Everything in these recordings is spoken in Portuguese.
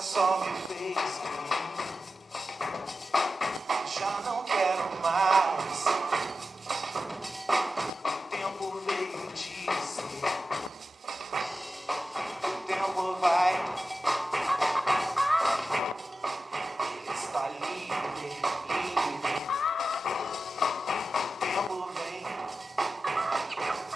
saw your face.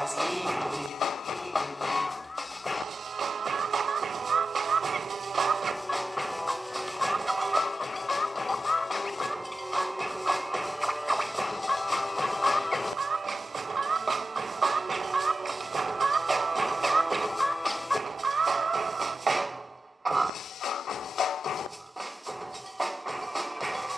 faz lindo.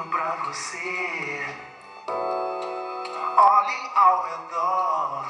tenho pra você. Olhe ao redor.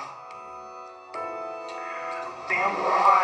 O tempo vai.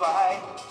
Bye.